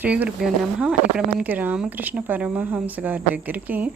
శ్రీ గురుభ్యో నమ. ఇక్కడ మనకి రామకృష్ణ పరమహంస గారి దగ్గరికి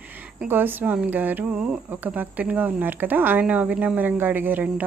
గోస్వామి గారు ఒక భక్తునిగా ఉన్నారు కదా. ఆయన వినమ్రంగా అడిగారంట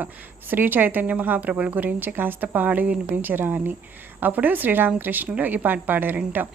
శ్రీ చైతన్య మహాప్రభుల గురించి కాస్త పాడి వినిపించరా అని. అప్పుడు శ్రీరామకృష్ణుడు ఈ పాట పాడారంట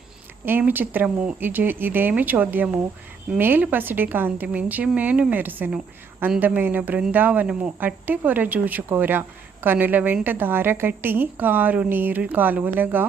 ఏమి చిత్రము? ఇది ఇదేమి చోద్యము? మేలు పసిడి కాంతి మించి మేను మెరిసెను. అందమైన బృందావనము అట్టి పొర జూచుకోరా. కనుల వెంట దార కట్టి కారు నీరు కాలువలుగా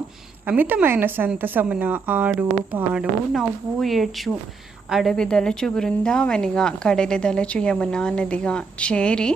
అమితమైన సంతసమున ఆడు పాడు నవ్వు ఏడ్చు. అడవి దలచు బృందావనిగా కడలి దలచు యమునా నదిగా చేరి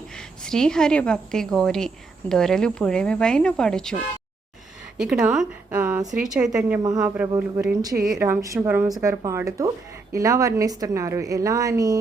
శ్రీహరి భక్తి గోరి దొరలు పుడమి పైన పడుచు. ఇక్కడ శ్రీ చైతన్య మహాప్రభువుల గురించి రామకృష్ణ పరమహంస గారు పాడుతూ ఇలా వర్ణిస్తున్నారు. ఎలా అని?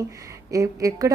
ఎక్కడ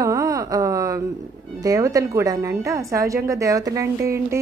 దేవతలు కూడానంట. సహజంగా దేవతలు అంటే ఏంటి?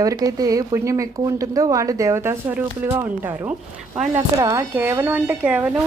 ఎవరికైతే పుణ్యం ఎక్కువ ఉంటుందో వాళ్ళు దేవతా స్వరూపులుగా ఉంటారు. వాళ్ళు అక్కడ కేవలం అంటే కేవలం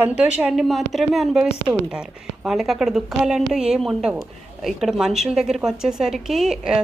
సంతోషాన్ని మాత్రమే అనుభవిస్తూ ఉంటారు. వాళ్ళకి అక్కడ దుఃఖాలంటూ ఏమి ఉండవు ఇక్కడ మనుషుల దగ్గరికి వచ్చేసరికి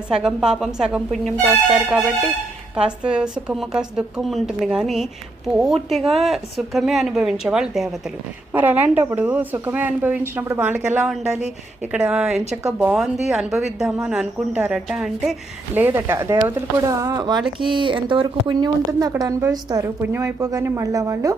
సగం పాపం సగం పుణ్యంతో వస్తారు కాబట్టి కాస్త సుఖము కాస్త దుఃఖం ఉంటుంది కానీ పూర్తిగా సుఖమే అనుభవించే వాళ్ళు దేవతలు. మరి అలాంటప్పుడు సుఖమే అనుభవించినప్పుడు వాళ్ళకి ఎలా ఉండాలి? ఇక్కడ ఎంచక్క బాగుంది అనుభవిద్దామా అని అనుకుంటారట అంటే లేదట. దేవతలు కూడా వాళ్ళకి ఎంతవరకు పుణ్యం ఉంటుందో అక్కడ అనుభవిస్తారు. పుణ్యం అయిపోగానే మళ్ళీ వాళ్ళు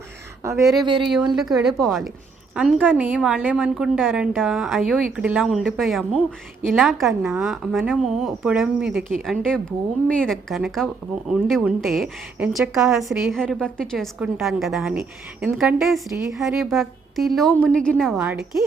వేరే వేరే యోన్లకు వెళ్ళిపోవాలి. అందుకని వాళ్ళేమనుకుంటారంట అయ్యో ఇక్కడ ఇలా ఉండిపోయాము. ఇలా కన్నా మనము పొడం మీదకి అంటే భూమి మీద కనుక ఉండి ఉంటే ఎంచక్క శ్రీహరి భక్తి చేసుకుంటాం కదా అని. ఎందుకంటే శ్రీహరి భక్తి భక్తిలో మునిగిన వాడికి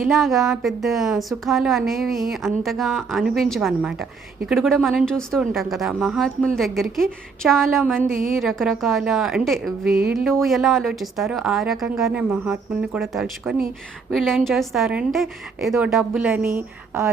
ఇలాగా పెద్ద సుఖాలు అనేవి అంతగా అనిపించవన్నమాట. ఇక్కడ కూడా మనం చూస్తూ ఉంటాం కదా మహాత్ముల దగ్గరికి చాలామంది రకరకాల అంటే వీళ్ళు ఎలా ఆలోచిస్తారో ఆ రకంగానే మహాత్ముల్ని కూడా తలుచుకొని వీళ్ళు ఏం చేస్తారంటే ఏదో డబ్బులని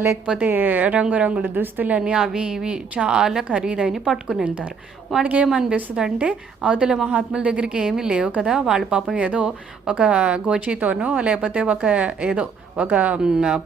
లేకపోతే రంగురంగుల దుస్తులని అవి ఇవి చాలా ఖరీదైన పట్టుకుని వెళ్తారు. వాడికి ఏమనిపిస్తుంది అంటే అవతల మహాత్ముల దగ్గరికి ఏమీ లేవు కదా వాళ్ళ పాపం ఏదో ఒక గో గోచీతోనో లేకపోతే ఒక ఏదో ఒక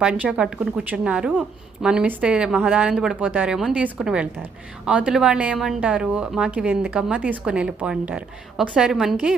పంచ కట్టుకుని కూర్చున్నారు. మనం ఇస్తే మహదానంద పడిపోతారేమో అని తీసుకుని వెళ్తారు. అవతల వాళ్ళు ఏమంటారు? మాకు ఇవి ఎందుకమ్మా తీసుకుని వెళ్ళిపో అంటారు. ఒకసారి మనకి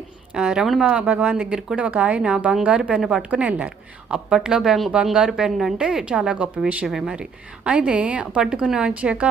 రమణ భగవాన్ దగ్గరికి కూడా ఒక ఆయన బంగారు పెన్ను పట్టుకుని వెళ్ళారు. అప్పట్లో బెంగ బంగారు పెన్ను అంటే చాలా గొప్ప విషయమే మరి. అయితే పట్టుకుని వచ్చాక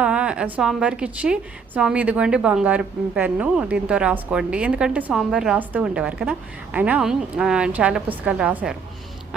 స్వామివారికి ఇచ్చి స్వామి ఇదిగోండి బంగారు పెన్ను దీంతో రాసుకోండి. ఎందుకంటే స్వామివారు రాస్తూ ఉండేవారు కదా. ఆయన చాలా పుస్తకాలు రాశారు.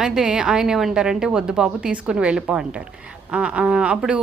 అయితే ఆయన ఏమంటారంటే వద్దు బాబు తీసుకుని వెళ్ళిపో అంటారు. అప్పుడు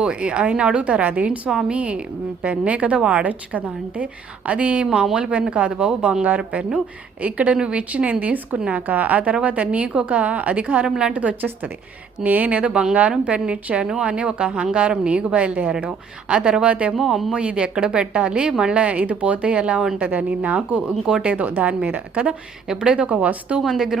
ఆయన అడుగుతారు అదేంటి స్వామి పెన్నే కదా వాడచ్చు కదా? అంటే అది మామూలు పెన్ను కాదు బాబు బంగారు పెన్ను. ఇక్కడ నువ్వు ఇచ్చి నేను తీసుకున్నాక ఆ తర్వాత నీకు ఒక అధికారం లాంటిది వచ్చేస్తుంది. నేనేదో బంగారం పెన్ను ఇచ్చాను అనే ఒక అహంకారం నీకు బయలుదేరడం. ఆ తర్వాత ఏమో అమ్మో ఇది ఎక్కడ పెట్టాలి? మళ్ళీ ఇది పోతే ఎలా ఉంటుందని నాకు ఇంకోటేదో దాని మీద కదా? ఎప్పుడైతే ఒక వస్తువు మన దగ్గర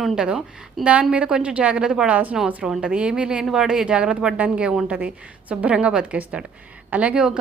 ఉంటుందో దాని మీద కొంచెం జాగ్రత్త పడాల్సిన అవసరం ఉంటుంది. ఏమీ లేని వాడు ఈ జాగ్రత్త పడడానికి ఏముంటుంది శుభ్రంగా బతికేస్తాడు. అలాగే ఒక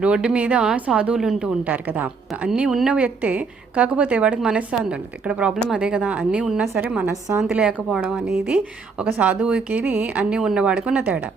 రోడ్డు మీద సాధువులు ఉంటూ ఉంటారు కదా. అన్నీ ఉన్న వ్యక్తే కాకపోతే వాడికి మనశ్శాంతి ఉండదు. ఇక్కడ ప్రాబ్లం అదే కదా. అన్నీ ఉన్నా సరే మనశ్శాంతి లేకపోవడం అనేది ఒక సాధువుకి అన్నీ ఉన్నవాడికి ఉన్న తేడా.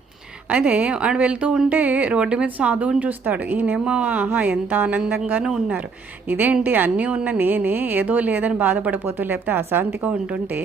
అయితే వాడు వెళ్తూ ఉంటే రోడ్డు మీద సాధువుని చూస్తాడు. ఈయనేమో ఆహా ఎంత ఆనందంగానూ ఉన్నారు. ఇదేంటి? అన్నీ ఉన్న నేనే ఏదో లేదని బాధపడిపోతూ లేకపోతే అశాంతిగా ఉంటుంటే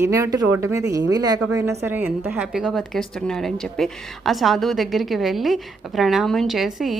ఈయనేమిటి రోడ్డు మీద ఏమీ లేకపోయినా సరే ఎంత హ్యాపీగా బతికేస్తున్నాడని చెప్పి ఆ సాధువు దగ్గరికి వెళ్ళి ప్రణామం చేసి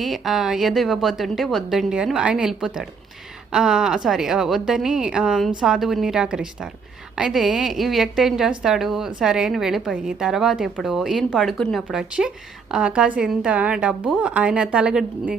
ఏదో ఇవ్వబోతుంటే వద్దండి అని ఆయన వెళ్ళిపోతాడు. సారీ వద్దని సాధువు నిరాకరిస్తారు. అయితే ఈ వ్యక్తి ఏం చేస్తాడు? సరే అని వెళ్ళిపోయి తర్వాత ఎప్పుడో ఈయన పడుకున్నప్పుడు వచ్చి ఆ, కాసింత డబ్బు ఆయన తలగ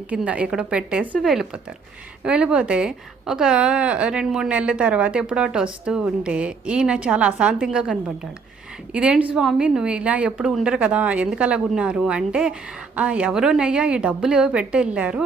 కింద ఎక్కడో పెట్టేసి వెళ్ళిపోతారు. వెళ్ళిపోతే ఒక రెండు మూడు నెలల తర్వాత ఎప్పుడో అటు వస్తూ ఉంటే ఈయన చాలా అశాంతంగా కనబడ్డాడు. ఇదేంటి స్వామి నువ్వు ఇలా ఎప్పుడు ఉండరు కదా ఎందుకు అలాగున్నారు అంటే ఎవరోనయ్యా ఈ డబ్బులు ఏవో పెట్టి వెళ్ళారు.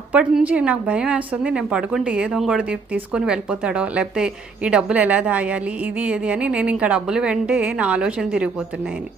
అప్పటి నుంచి నాకు భయం వేస్తుంది నేను పడుకుంటే ఏ దొంగోడు తీసుకొని వెళ్ళిపోతాడో లేకపోతే ఈ డబ్బులు ఎలా దాయాలి ఇది ఏది అని నేను ఇంకా డబ్బులు వెంటే నా ఆలోచనలు తిరిగిపోతున్నాయని.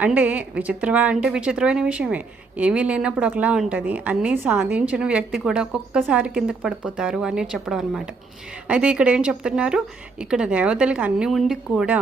అంటే విచిత్రమా అంటే విచిత్రమైన విషయమే. ఏమీ లేనప్పుడు ఒకలా ఉంటుంది. అన్నీ సాధించిన వ్యక్తి కూడా ఒక్కొక్కసారి కిందకి పడిపోతారు అని చెప్పడం అనమాట అయితే ఇక్కడ ఏం చెప్తున్నారు? ఇక్కడ దేవతలకి అన్నీ ఉండి కూడా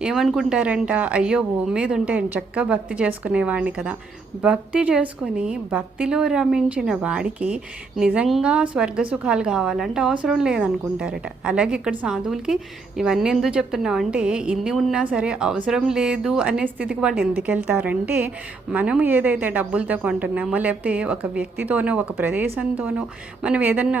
ఏమనుకుంటారంట? అయ్యో భూమి మీద ఉంటే చక్కగా భక్తి చేసుకునేవాడిని కదా. భక్తి చేసుకొని భక్తిలో రమించిన వాడికి నిజంగా స్వర్గ సుఖాలు కావాలంటే అవసరం లేదనుకుంటారట. అలాగే ఇక్కడ సాధువులకి ఇవన్నీ ఎందుకు చెప్తున్నావు అంటే ఇన్ని ఉన్నా సరే అవసరం లేదు అనే స్థితికి వాళ్ళు ఎందుకు వెళ్తారంటే మనం ఏదైతే డబ్బులతో కొంటున్నామో లేకపోతే ఒక వ్యక్తితోనో ఒక ప్రదేశంతోనో మనం ఏదన్నా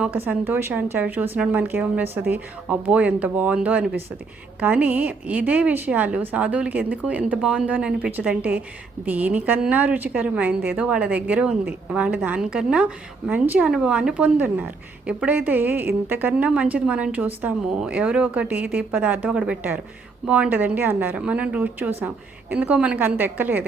ఒక సంతోషాన్ని చవి చూసినప్పుడు మనకి ఏమనిపిస్తుంది అబ్బో ఎంత బాగుందో అనిపిస్తుంది. కానీ ఇదే విషయాలు సాధువులకి ఎందుకు ఎంత బాగుందో అని అనిపించదు అంటే దీనికన్నా రుచికరమైనది ఏదో వాళ్ళ దగ్గర ఉంది. వాళ్ళు దానికన్నా మంచి అనుభవాన్ని పొందున్నారు ఎప్పుడైతే ఇంతకన్నా మంచిది మనం చూస్తామో ఎవరో ఒకటి తీపి పదార్థం అక్కడ పెట్టారు. బాగుంటుందండి అన్నారు. మనం రుచి చూసాం. ఎందుకో మనకు అంత ఎక్కలేదు.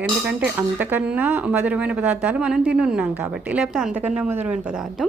ఎందుకంటే అంతకన్నా మధురమైన పదార్థాలు మనం తినున్నాం కాబట్టి లేకపోతే అంతకన్నా మధురమైన పదార్థం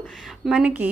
మనకి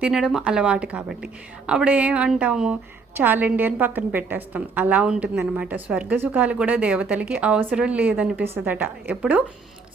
తినడం అలవాటు కాబట్టి. అప్పుడు ఏమంటాము చాలండి అని పక్కన పెట్టేస్తాం. అలా ఉంటుందన్నమాట. స్వర్గ సుఖాలు కూడా దేవతలకి అవసరం లేదనిపిస్తుందట. ఎప్పుడు?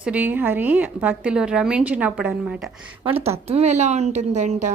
శ్రీహరి భక్తిలో రమించినప్పుడు అనమాట వాళ్ళ తత్వం ఎలా ఉంటుందంట?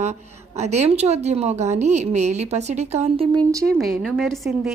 అదేం చోద్యమో కానీ మేలి పసిడి కాంతి మించి మేను మెరిసింది.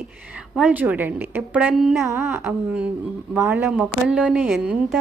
వాళ్ళు చూడండి ఎప్పుడన్నా వాళ్ళ ముఖంలోనే ఎంత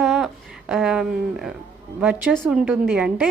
వర్చెస్ ఉంటుంది. అంటే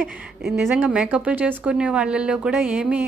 నిజంగా మేకప్లు చేసుకునే వాళ్ళల్లో కూడా ఏమీ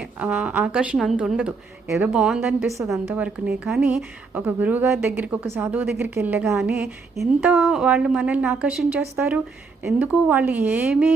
ఆకర్షణ అంత ఉండదు. ఏదో బాగుంది అనిపిస్తుంది అంతవరకునే. కానీ ఒక గురువుగారి దగ్గరికి ఒక సాధువు దగ్గరికి వెళ్ళగానే ఎంత వాళ్ళు మనల్ని ఆకర్షించేస్తారు? ఎందుకు వాళ్ళు ఏమీ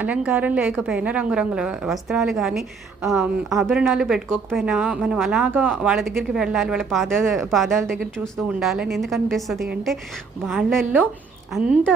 అలంకారం లేకపోయినా రంగురంగుల వస్త్రాలు కానీ ఆభరణాలు పెట్టుకోకపోయినా మనం అలాగా వాళ్ళ దగ్గరికి వెళ్ళాలి వాళ్ళ పాద పాదాల దగ్గర చూస్తూ ఉండాలని ఎందుకు అనిపిస్తుంది అంటే వాళ్ళల్లో అంత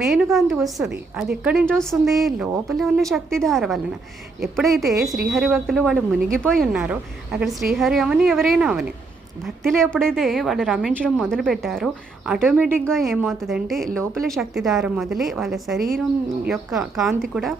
మేనుకాంతి వస్తుంది. అది ఎక్కడి నుంచి వస్తుంది? లోపల ఉన్న శక్తిధార వలన. ఎప్పుడైతే శ్రీహరి భక్తులు వాళ్ళు మునిగిపోయి ఉన్నారో అక్కడ శ్రీహరి అవని ఎవరైనా అవని. భక్తిలో ఎప్పుడైతే వాళ్ళు రమించడం మొదలు పెట్టారో ఆటోమేటిక్గా ఏమవుతుందంటే లోపల శక్తిధార మొదలై వాళ్ళ శరీరం యొక్క కాంతి కూడా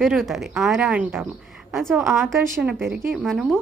పెరుగుతుంది. ఆరా అంటాము. సో ఆకర్షణ పెరిగి మనము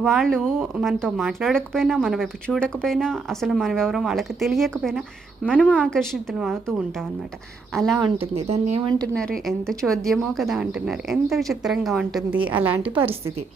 వాళ్ళు మనతో మాట్లాడకపోయినా మన వైపు చూడకపోయినా అసలు మనం ఎవరో వాళ్ళకి తెలియకపోయినా మనము ఆకర్షితులు అవుతూ ఉంటాం అనమాట అలా ఉంటుంది. దాన్ని ఏమంటున్నారు? ఎంత చోద్యమో కదా అంటున్నారు. ఎంత విచిత్రంగా ఉంటుంది అలాంటి పరిస్థితి.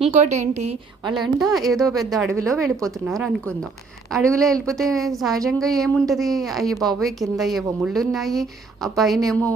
ఇంకోటి ఏంటి వాళ్ళంట ఏదో పెద్ద అడవిలో వెళ్ళిపోతున్నారు అనుకుందాం. అడవిలో వెళ్ళిపోతే సహజంగా ఏముంటుంది? అయ్యి బాబోయ్ కింద ఏవో ముళ్ళు ఉన్నాయి ఆ పైన ఏమో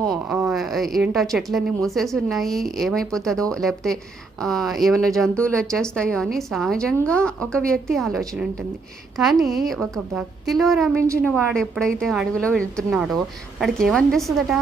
ఏంటో చెట్లన్నీ మూసేసి ఉన్నాయి ఏమైపోతుందో లేకపోతే ఏమైనా జంతువులు వచ్చేస్తాయో అని సహజంగా ఒక వ్యక్తి ఆలోచన ఉంటుంది. కానీ ఒక భక్తిలో రమించిన వాడు ఎప్పుడైతే అడవిలో వెళ్తున్నాడో వాడికి ఏమనిపిస్తుందట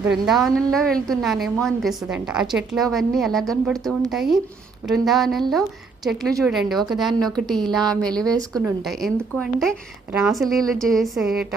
బృందావనంలో వెళ్తున్నానేమో అనిపిస్తుందంట. ఆ చెట్లు అవన్నీ ఎలా కనబడుతూ ఉంటాయి? బృందావనంలో చెట్లు చూడండి. ఒకదాన్ని ఒకటి ఇలా మెలివేసుకుని ఉంటాయి. ఎందుకు అంటే రాసలీల చేసేట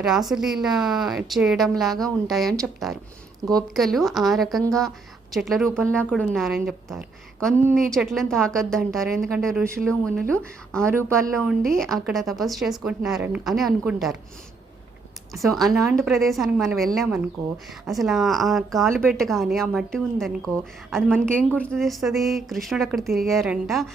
రాసలీల చేయడం లాగా ఉంటాయని చెప్తారు. గోపికలు ఆ రకంగా చెట్ల రూపంలో కూడా ఉన్నారని చెప్తారు. కొన్ని చెట్లను తాకద్దు అంటారు ఎందుకంటే ఋషులు మునులు ఆ రూపాల్లో ఉండి అక్కడ తపస్సు చేసుకుంటున్నారని అని అనుకుంటారు. సో అలాంటి ప్రదేశానికి మనం వెళ్ళామనుకో అసలు ఆ- కాలు పెట్టు కానీ ఆ మట్టి ఉందనుకో అది మనకేం గుర్తు తెస్తుంది కృష్ణుడు అక్కడ తిరిగారంట.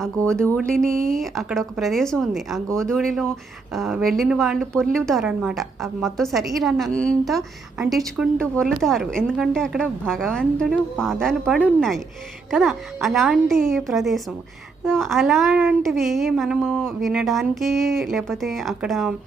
ఆ గోధూళిని అక్కడ ఒక ప్రదేశం ఉంది. ఆ గోధూళిలో వెళ్ళిన వాళ్ళు పొర్లుతారనమాట మొత్తం శరీరాన్ని అంతా అంటించుకుంటూ పొర్లుతారు. ఎందుకంటే అక్కడ భగవంతుడు పాదాలు పడి ఉన్నాయి కదా. అలాంటి ప్రదేశం. సో అలాంటివి మనము వినడానికి లేకపోతే అక్కడ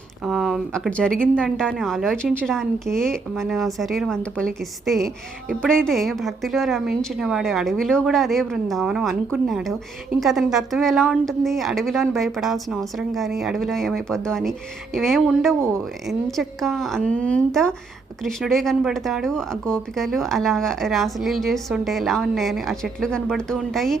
అక్కడ జరిగిందంట అని ఆలోచించడానికి మన శరీరం అంత పొలికిస్తే ఎప్పుడైతే భక్తిలో రమించిన వాడు అడవిలో కూడా అదే బృందావనం అనుకున్నాడో. ఇంకా అతని తత్వం ఎలా ఉంటుంది? అడవిలోని భయపడాల్సిన అవసరం కానీ అడవిలో ఏమైపోద్దో అని ఇవేం ఉండవు. ఎంచక్క అంతా కృష్ణుడే కనబడతాడు ఆ గోపికలు అలాగా రాసలీలు చేస్తుంటే ఎలా ఉన్నాయని ఆ చెట్లు కనబడుతూ ఉంటాయి.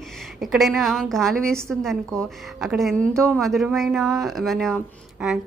ఎక్కడైనా గాలి వీస్తుంది అనుకో అక్కడ ఎంతో మధురమైన మన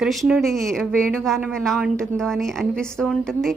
కృష్ణుడి వేణుగానం ఎలా ఉంటుందో అని అనిపిస్తూ ఉంటుంది.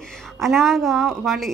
అలాగా వాళ్ళు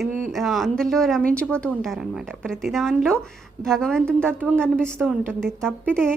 అందులో రమించిపోతూ ఉంటారనమాట ప్రతి దానిలో భగవంతుని తత్వం కనిపిస్తూ ఉంటుంది. తప్పితే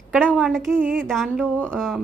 ఎక్కడ వాళ్ళకి దానిలో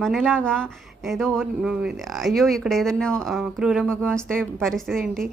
మనలాగా ఏదో అయ్యో ఇక్కడ ఏదన్నా క్రూరముఖం వస్తే పరిస్థితి ఏంటి?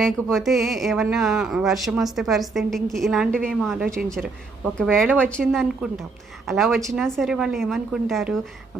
లేకపోతే ఏమన్నా వర్షం వస్తే పరిస్థితి ఏంటి? ఇంక ఇలాంటివి ఏమి ఆలోచించరు. ఒకవేళ వచ్చింది అనుకుంటాం అలా వచ్చినా సరే వాళ్ళు ఏమనుకుంటారు?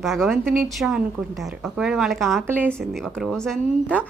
భగవంతుని ఇచ్చా అనుకుంటారు. ఒకవేళ వాళ్ళకి ఆకలేసింది ఒక రోజంతా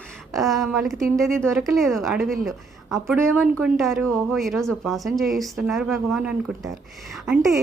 వాళ్ళకి తిండేది దొరకలేదు అడవిల్లో. అప్పుడు ఏమనుకుంటారు? ఓహో ఈరోజు ఉపవాసం చేయిస్తున్నారు భగవాన్ అనుకుంటారు. అంటే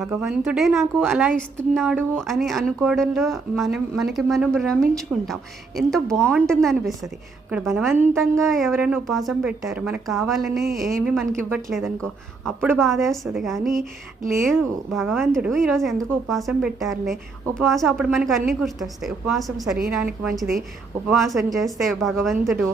భగవంతుడే నాకు అలా ఇస్తున్నాడు అని అనుకోవడంలో మనం మనకి మనం భ్రమించుకుంటాం. ఎంతో బాగుంటుంది అనిపిస్తుంది. ఇక్కడ బలవంతంగా ఎవరైనా ఉపవాసం పెట్టారు మనకు కావాలని ఏమీ మనకి ఇవ్వట్లేదు అనుకో అప్పుడు బాధేస్తుంది. కానీ లేదు భగవంతుడు ఈరోజు ఎందుకు ఉపవాసం పెట్టారులే? ఉపవాసం అప్పుడు మనకు అన్నీ గుర్తొస్తాయి. ఉపవాసం శరీరానికి మంచిది ఉపవాసం చేస్తే భగవంతుడు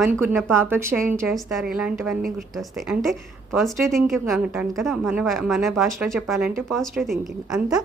మనకున్న పాపక్షయం చేస్తారు ఇలాంటివన్నీ గుర్తొస్తాయి. అంటే పాజిటివ్ థింకింగ్ అంటాను కదా మన మన భాషలో చెప్పాలంటే పాజిటివ్ థింకింగ్ అంతా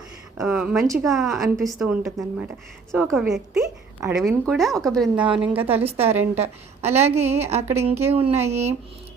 మంచిగా అనిపిస్తూ ఉంటుందన్నమాట. సో ఒక వ్యక్తి అడవిని కూడా ఒక బృందావనంగా తలుస్తారంట. అలాగే అక్కడ ఇంకే ఉన్నాయి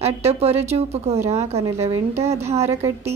అట్ట పొరచూపుకోర కనుల వెంట ధార కట్టి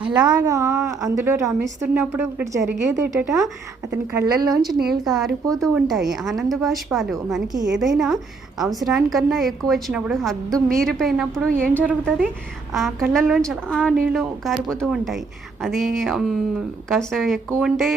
అలాగా అందులో రమిస్తున్నప్పుడు ఇక్కడ జరిగేది ఏటట అతని కళ్ళల్లోంచి నీళ్ళు కారిపోతూ ఉంటాయి ఆనంద బాష్పాలు. మనకి ఏదైనా అవసరానికన్నా ఎక్కువ వచ్చినప్పుడు హద్దు మీరిపోయినప్పుడు ఏం జరుగుతుంది? ఆ కళ్ళల్లోంచి అలా నీళ్ళు కారిపోతూ ఉంటాయి. అది కాస్త ఎక్కువ ఉంటే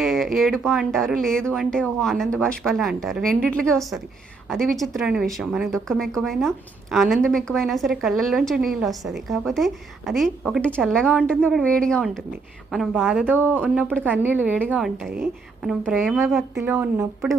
ఏడుపా అంటారు లేదు అంటే ఓహో ఆనంద బాష్పాల అంటారు. రెండిట్లకే వస్తుంది. అది విచిత్రమైన విషయం. మనకు దుఃఖం ఎక్కువైనా ఆనందం ఎక్కువైనా సరే కళ్ళల్లోంచి నీళ్ళు వస్తుంది. కాకపోతే అది ఒకటి చల్లగా ఉంటుంది ఒకటి వేడిగా ఉంటుంది. మనం బాధతో ఉన్నప్పుడు కన్నీళ్ళు వేడిగా ఉంటాయి. మనం ప్రేమ భక్తిలో ఉన్నప్పుడు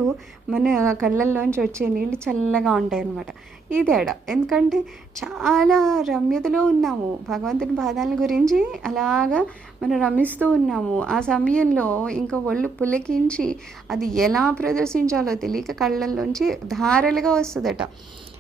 మన కళ్ళల్లోంచి వచ్చే నీళ్ళు చల్లగా ఉంటాయి అన్నమాట ఈ తేడా. ఎందుకంటే చాలా రమ్యతలో ఉన్నాము. భగవంతుని పాదాల గురించి అలాగా మనం రమిస్తూ ఉన్నాము. ఆ సమయంలో ఇంకా ఒళ్ళు పులకించి అది ఎలా ప్రదర్శించాలో తెలియక కళ్ళల్లోంచి ధారలుగా వస్తుందట.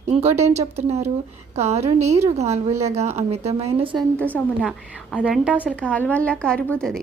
ఇంకోటి ఏం చెప్తున్నారు? కారు నీరు కాలువలగా అమితమైన సంతసమున అదంటే అసలు కాలువల్లా కారిపోతుంది.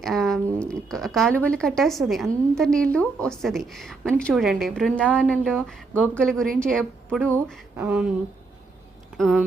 కాలువలు కట్టేస్తుంది. అంత నీళ్ళు వస్తుంది. మనకి చూడండి బృందావనంలో గోపికల గురించి ఎప్పుడు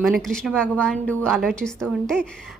మన కృష్ణ భగవానుడు ఆలోచిస్తూ ఉంటే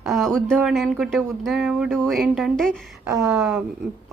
ఆ, ఉద్ధవుడు అనుకుంటే ఉద్ధవుడు ఏంటంటే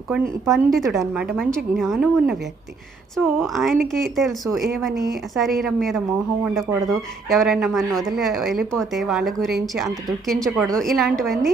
కొన్ పండితుడు అనమాట మంచి జ్ఞానం ఉన్న వ్యక్తి. సో ఆయనకి తెలుసు ఏమని? శరీరం మీద మోహం ఉండకూడదు. ఎవరైనా మన వదిలి వెళ్ళిపోతే వాళ్ళ గురించి అంత దుఃఖించకూడదు. ఇలాంటివన్నీ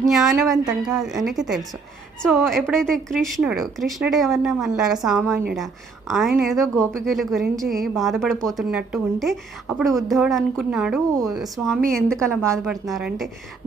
జ్ఞానవంతంగా ఆయనకి తెలుసు. సో ఎప్పుడైతే కృష్ణుడు కృష్ణుడు ఎవరన్నా మనలాగా సామాన్యుడా ఆయన ఏదో గోపికల గురించి బాధపడిపోతున్నట్టు ఉంటే అప్పుడు ఉద్ధవుడు అనుకున్నాడు స్వామి ఎందుకు అలా బాధపడుతున్నారంటే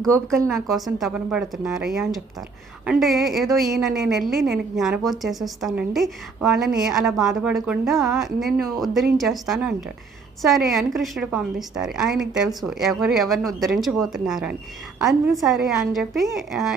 గోపికలు నా కోసం తపన పడుతున్నారయ్యా అని చెప్తారు. అంటే ఏదో ఈయన నేను వెళ్ళి నేను జ్ఞానబోధ చేసేస్తానండి వాళ్ళని అలా బాధపడకుండా నేను ఉద్ధరించేస్తాను అంటాడు. సరే అని కృష్ణుడు పంపిస్తారు. ఆయనకి తెలుసు ఎవరు ఎవరిని ఉద్ధరించబోతున్నారని. అందుకు సరే అని చెప్పి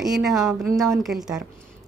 ఈయన బృందావన్కి వెళ్తారు.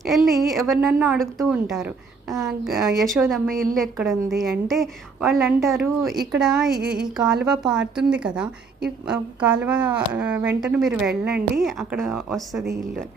వెళ్ళి ఎవరినన్నా అడుగుతూ ఉంటారు. యశోదమ్మ ఇల్లు ఎక్కడ ఉంది అంటే వాళ్ళు అంటారు ఇక్కడ ఈ- కాలువ పారుతుంది కదా ఈ కాలువ వెంటనే మీరు వెళ్ళండి అక్కడ వస్తుంది ఇల్లు అని.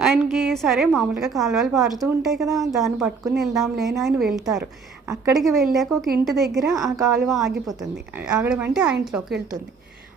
ఆయనకి సరే మామూలుగా కాలువలు పారుతూ ఉంటాయి కదా దాన్ని పట్టుకుని వెళ్దాంలే అని ఆయన వెళ్తారు. అక్కడికి వెళ్ళాక ఒక ఇంటి దగ్గర ఆ కాలువ ఆగిపోతుంది. ఆగడం అంటే ఆ ఇంట్లోకి వెళ్తుంది.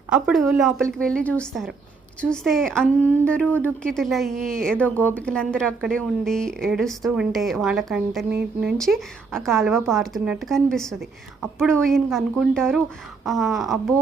అప్పుడు లోపలికి వెళ్ళి చూస్తారు. చూస్తే అందరూ దుఃఖితులయ్యి ఏదో గోపికలందరూ అక్కడే ఉండి ఏడుస్తూ ఉంటే వాళ్ళ కంటని నుంచి ఆ కాలువ పారుతున్నట్టు కనిపిస్తుంది. అప్పుడు ఈయనకు అనుకుంటారు అబ్బో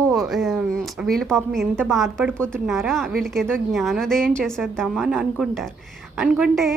వీళ్ళు పాపం ఎంత బాధపడిపోతున్నారా వీళ్ళకి ఏదో జ్ఞానోదయం చేసేద్దామా అని అనుకుంటారు. అనుకుంటే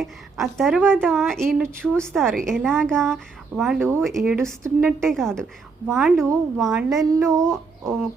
ఆ తర్వాత ఈయన చూస్తారు ఎలాగా వాళ్ళు ఏడుస్తున్నట్టే కాదు. వాళ్ళు వాళ్ళల్లో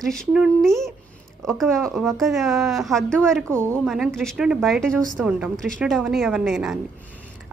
కృష్ణుణ్ణి ఒక ఒక హద్దు వరకు మనం కృష్ణుడిని బయట చూస్తూ ఉంటాం. కృష్ణుడు అవని ఎవరినైనా అని.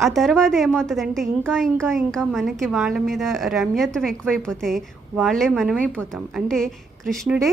ఆ తర్వాత ఏమవుతుందంటే ఇంకా ఇంకా ఇంకా మనకి వాళ్ళ మీద రమ్యత్వం ఎక్కువైపోతే వాళ్ళే మనమైపోతాం. అంటే కృష్ణుడే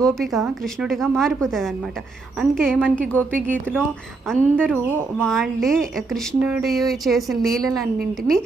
గోపిక కృష్ణుడిగా మారిపోతుంది అనమాట అందుకే మనకి గోపి గీతలో అందరూ వాళ్ళే కృష్ణుడి చేసిన లీలలన్నింటినీ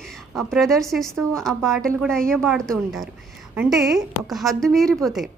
ప్రదర్శిస్తూ ఆ పాటలు కూడా అయ్యే పాడుతూ ఉంటారు. అంటే ఒక హద్దు మీరిపోతాయి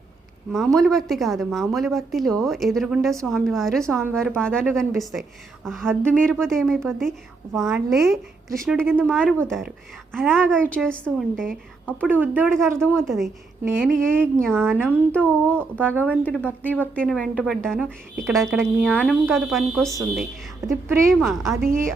మామూలు భక్తి కాదు. మామూలు భక్తిలో ఎదురుగుండా స్వామివారు స్వామివారి పాదాలు కనిపిస్తాయి. ఆ హద్దు మీరిపోతే ఏమైపోద్ది? వాళ్ళే కృష్ణుడి కింద మారిపోతారు. అలాగ చేస్తూ ఉంటే అప్పుడు ఉద్ధవుడికి అర్థమవుతుంది. నేను ఏ జ్ఞానంతో భగవంతుడి భక్తి భక్తిని వెంటబడ్డానో ఇక్కడ అక్కడ జ్ఞానం కాదు పనికొస్తుంది. అది ప్రేమ. అది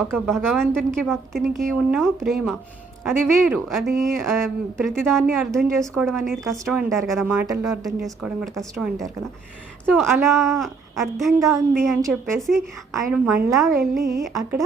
ఒక భగవంతునికి భక్తినికి ఉన్న ప్రేమ. అది వేరు. అది ప్రతిదాన్ని అర్థం చేసుకోవడం అనేది కష్టం అంటారు కదా. మాటల్లో అర్థం చేసుకోవడం కూడా కష్టం అంటారు కదా. సో అలా అర్థంగా ఉంది అని చెప్పేసి ఆయన మళ్ళా వెళ్ళి అక్కడ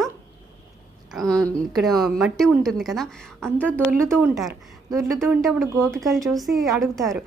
ఇక్కడ మట్టి ఉంటుంది కదా అంతా దొర్లుతూ ఉంటారు. దొర్లుతూ ఉంటే అప్పుడు గోపికలు చూసి అడుగుతారు.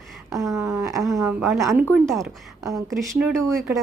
వాళ్ళు అనుకుంటారు. కృష్ణుడు ఇక్కడ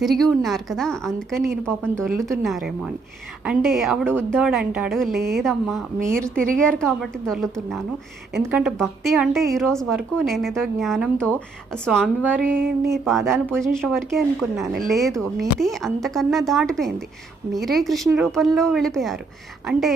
తిరిగి ఉన్నారు కదా అందుకని నేను పాపం దొర్లుతున్నారేమో అని. అంటే అప్పుడు ఉద్ధవుడు అంటాడు లేదమ్మా మీరు తిరిగారు కాబట్టి దొర్లుతున్నాను. ఎందుకంటే భక్తి అంటే ఈరోజు వరకు నేను ఏదో జ్ఞానంతో స్వామివారిని పాదాలు పూజించడం వరకే అనుకున్నాను. లేదు మీది అంతకన్నా దాటిపోయింది. మీరే కృష్ణ రూపంలో వెళ్ళిపోయారు. అంటే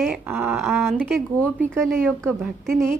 అందుకే గోపికల యొక్క భక్తిని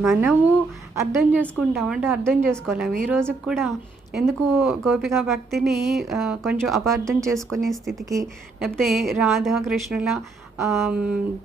మనము అర్థం చేసుకుంటామంటే అర్థం చేసుకోలేము ఈ రోజుకి కూడా ఎందుకు గోపికా భక్తిని కొంచెం అపార్థం చేసుకునే స్థితికి లేకపోతే రాధాకృష్ణుల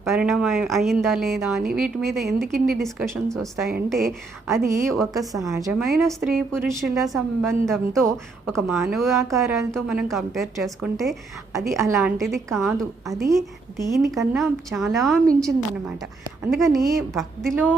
పరిణామం అయిందా లేదా అని వీటి మీద ఎందుకు ఇన్ని డిస్కషన్స్ వస్తాయంటే అది ఒక సహజమైన స్త్రీ పురుషుల సంబంధంతో ఒక మానవాకారాలతో మనం కంపేర్ చేసుకుంటే అది అలాంటిది కాదు. అది దీనికన్నా చాలా మించిందనమాట అందుకని భక్తిలో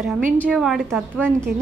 రమించే వాడి తత్వానికి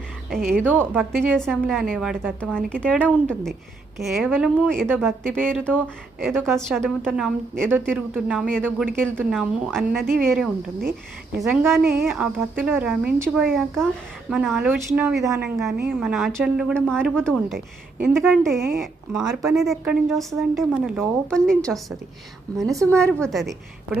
ఏదో భక్తి చేశాంలే అనే వాడి తత్వానికి తేడా ఉంటుంది. కేవలము ఏదో భక్తి పేరుతో ఏదో కాస్త చదువుతున్నాం ఏదో తిరుగుతున్నాము ఏదో గుడికి వెళ్తున్నాము అన్నది వేరే ఉంటుంది. నిజంగానే ఆ భక్తిలో రమించిపోయాక మన ఆలోచన విధానం కానీ మన ఆచరణలు కూడా మారిపోతూ ఉంటాయి. ఎందుకంటే మార్పు అనేది ఎక్కడి నుంచి వస్తుందంటే మన లోపల నుంచి వస్తుంది. మనసు మారిపోతుంది. ఇప్పుడు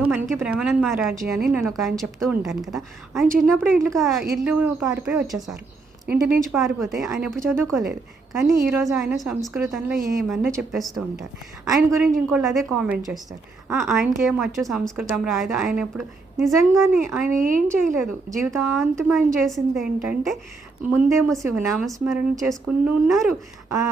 మనకి ప్రేమానంద్ మహారాజీ అని నేను ఒక ఆయన చెప్తూ ఉంటాను కదా. ఆయన చిన్నప్పుడు ఇల్లు కా- ఇల్లు పారిపోయి వచ్చేసారు. ఇంటి నుంచి పారిపోతే ఆయన ఎప్పుడు చదువుకోలేదు. కానీ ఈరోజు ఆయన సంస్కృతంలో ఏమన్నా చెప్పేస్తూ ఉంటారు. ఆయన గురించి ఇంకోళ్ళు అదే కామెంట్ చేస్తారు. "ఆ, ఆయనకి ఏం వచ్చు సంస్కృతం రాయదు? ఆయన ఎప్పుడు నిజంగానే ఆయన ఏం చేయలేదు. జీవితాంతం ఆయన చేసింది ఏంటంటే ముందేమో శివనామస్మరణ చేసుకుని ఉన్నారు.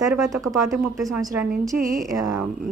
తర్వాత ఒక పాతి ముప్పై సంవత్సరాల నుంచి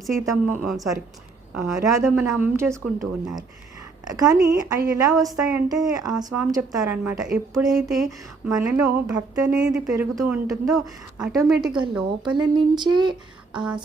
సీతమ్మ సారీ రాధమ్మ నామం చేసుకుంటూ ఉన్నారు. కానీ అవి ఎలా వస్తాయంటే ఆ స్వామి చెప్తారనమాట ఎప్పుడైతే మనలో భక్తి అనేది పెరుగుతూ ఉంటుందో ఆటోమేటిక్గా లోపల నుంచి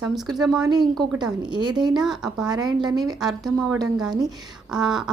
సంస్కృతం అని ఇంకొకటి అని. ఏదైనా ఆ పారాయణలు అనేవి అర్థం అవ్వడం కానీ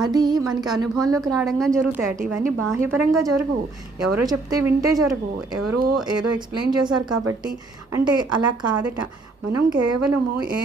అది మనకి అనుభవంలోకి రావడం కానీ జరుగుతాయి అటు ఇవన్నీ బాహ్యపరంగా జరగవు. ఎవరో చెప్తే వింటే జరగవు. ఎవరో ఏదో ఎక్స్ప్లెయిన్ చేశారు కాబట్టి. అంటే అలా కాదట. మనం కేవలము ఏ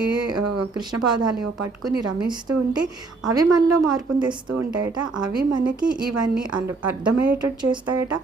ఏ కృష్ణ పాదాలు పట్టుకుని రమిస్తూ ఉంటే అవి మనలో మార్పుని తెస్తూ ఉంటాయట. అవి మనకి ఇవన్నీ అర్థమయ్యేటట్టు చేస్తాయట.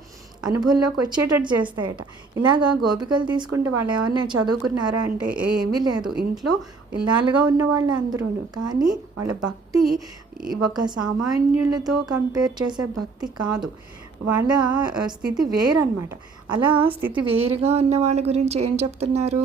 అనుభవంలోకి వచ్చేటట్టు చేస్తాయట. ఇలాగా గోపికలు తీసుకుంటే వాళ్ళు ఏమన్నా చదువుకున్నారా అంటే ఏమీ లేదు. ఇంట్లో ఇల్లాలుగా ఉన్న వాళ్ళు అందరూను. కానీ వాళ్ళ భక్తి ఒక సామాన్యులతో కంపేర్ చేసే భక్తి కాదు. వాళ్ళ స్థితి స్థితి వేరనమాట అలా స్థితి వేరుగా ఉన్న వాళ్ళ గురించి ఏం చెప్తున్నారు?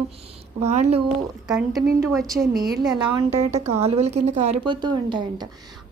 వాళ్ళు కంటి నుండి వచ్చే నీళ్ళు ఎలా ఉంటాయట? కాలువల కింద కారిపోతూ ఉంటాయంట.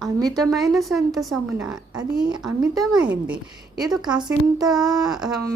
అమితమైన సంతసమున అది అమితమైంది. ఏదో కాసింత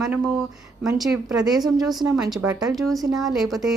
మనము మంచి ప్రదేశం చూసినా మంచి బట్టలు చూసినా లేకపోతే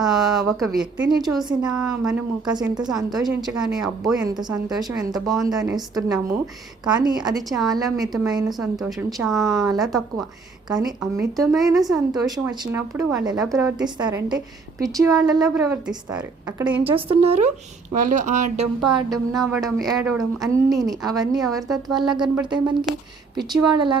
ఒక వ్యక్తిని చూసినా మనము కాసింత సంతోషించగానే అబ్బో ఎంత సంతోషం ఎంత బాగుంది అనేస్తున్నాము. కానీ అది చాలా మితమైన సంతోషం చాలా తక్కువ. కానీ అమితమైన సంతోషం వచ్చినప్పుడు వాళ్ళు ఎలా ప్రవర్తిస్తారంటే పిచ్చి వాళ్ళలా ప్రవర్తిస్తారు. అక్కడ ఏం చేస్తున్నారు? వాళ్ళు ఆడడం పాడడం నవ్వడం ఏడవడం అన్నీని అవన్నీ ఎవరి తత్వాల్లా కనబడతాయి మనకి? పిచ్చి వాళ్ళలా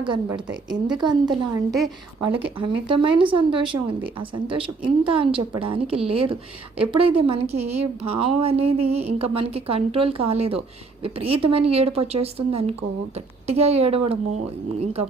కనబడతాయి. ఎందుకు అంతలా అంటే వాళ్ళకి అమితమైన సంతోషం ఉంది. ఆ సంతోషం ఇంత అని చెప్పడానికి లేదు. ఎప్పుడైతే మనకి భావం అనేది ఇంకా మనకి కంట్రోల్ కాలేదో విపరీతమైన ఏడుపు వచ్చేస్తుంది అనుకో గట్టిగా ఏడవడము ఇంకా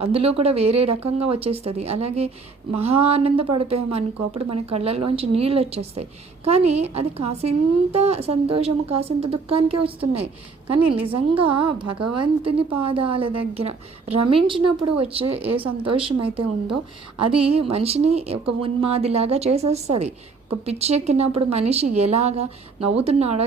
అందులో కూడా వేరే రకంగా వచ్చేస్తుంది. అలాగే మహా ఆనందపడిపోయాం అనుకో అప్పుడు మన కళ్ళల్లోంచి నీళ్ళు వచ్చేస్తాయి. కానీ అది కాసింత సంతోషము కాసింత దుఃఖానికే వస్తున్నాయి. కానీ నిజంగా భగవంతుని పాదాల దగ్గర రమించినప్పుడు వచ్చే ఏ సంతోషం అయితే ఉందో అది మనిషిని ఒక ఉన్మాదిలాగా చేసేస్తుంది. ఒక పిచ్చి ఎక్కినప్పుడు మనిషి ఎలాగా నవ్వుతున్నాడో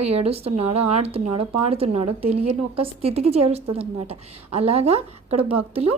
ఏడుస్తున్నాడో ఆడుతున్నాడో పాడుతున్నాడో తెలియని ఒక స్థితికి చేరుస్తుంది అనమాట అలాగా అక్కడ భక్తులు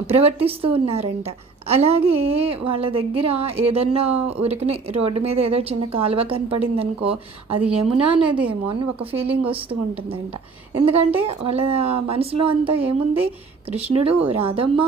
ప్రవర్తిస్తూ ఉన్నారంట. అలాగే వాళ్ళ దగ్గర ఏదన్నా ఉరికిని రోడ్డు మీద ఏదో చిన్న కాలువ కనపడింది అనుకో అది యమునా నది ఏమో అని ఒక ఫీలింగ్ వస్తూ ఉంటుందంట. ఎందుకంటే వాళ్ళ మనసులో అంతా ఏముంది? కృష్ణుడు రాధమ్మ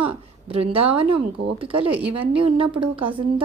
బృందావనం గోపికలు ఇవన్నీ ఉన్నప్పుడు కాసింత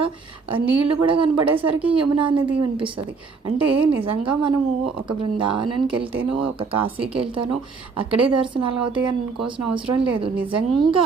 నీళ్ళు కూడా కనబడేసరికి యమునా అనేది అనిపిస్తుంది అంటే నిజంగా మనము ఒక బృందావనానికి వెళ్తేనో ఒక కాశీకి వెళ్తానో అక్కడే దర్శనాలు అవుతాయి అనుకోసిన అనుకోవాల్సిన అవసరం లేదు. నిజంగా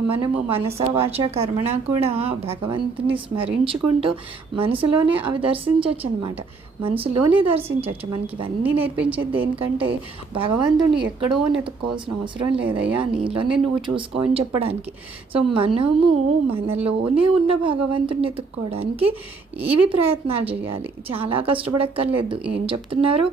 మనము మనస వాచ కర్మణ కూడా భగవంతుని స్మరించుకుంటూ మనసులోనే అవి దర్శించవచ్చు అనమాట మనసులోనే దర్శించవచ్చు మనకి ఇవన్నీ నేర్పించేది దేనికంటే భగవంతుని ఎక్కడో నెతుక్కోవాల్సిన అవసరం లేదయ్యా. నీలోనే నువ్వు చూసుకో అని చెప్పడానికి. సో మనము మనలోనే ఉన్న భగవంతుని ఎత్తుక్కోవడానికి ఇవి ప్రయత్నాలు చేయాలి. చాలా కష్టపడక్కర్లేదు. ఏం చెప్తున్నారు?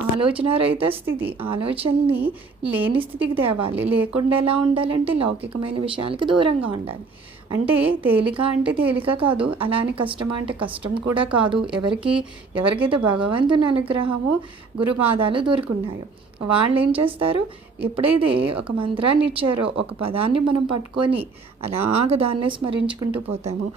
ఆలోచన రహిత స్థితి. ఆలోచనని లేని స్థితికి తేవాలి. లేకుండా ఎలా ఉండాలంటే లౌకికమైన విషయాలకి దూరంగా ఉండాలి. అంటే తేలిక అంటే తేలిక కాదు. అలానే కష్టం అంటే కష్టం కూడా కాదు. ఎవరికి ఎవరికైతే భగవంతుని అనుగ్రహము గురుపాదాలు దొరుకున్నాయో. వాళ్ళు ఏం చేస్తారు? ఎప్పుడైతే ఒక మంత్రాన్ని ఇచ్చారో ఒక పదాన్ని మనం పట్టుకొని అలాగ దాన్నే స్మరించుకుంటూ పోతాము.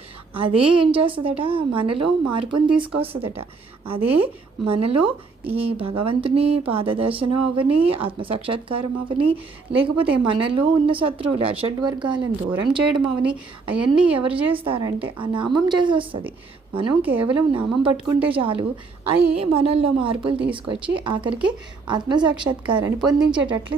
అదే ఏం చేస్తుందట? మనలో మార్పుని తీసుకొస్తుందట. అదే మనలో ఈ భగవంతుని పాదదర్శనం అవని ఆత్మసాక్షాత్కారం అవని లేకపోతే మనలో ఉన్న శత్రువులు అషడ్ వర్గాలను దూరం చేయడం అవని అవన్నీ ఎవరు చేస్తారంటే ఆ నామం చేసేస్తుంది. మనం కేవలం నామం పట్టుకుంటే చాలు అవి మనల్లో మార్పులు తీసుకొచ్చి ఆఖరికి ఆత్మసాక్షాత్కారాన్ని పొందించేటట్లు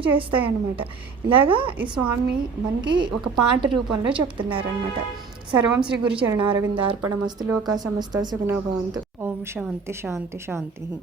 చేస్తాయన్నమాట. ఇలాగా ఈ స్వామి మనకి ఒక పాట రూపంలో చెప్తున్నారనమాట సర్వం శ్రీ గురు చరణారవింద అర్పణ మస్తులోక సమస్త సుగుణ భవంతు. ఓం శాంతి శాంతి శాంతి.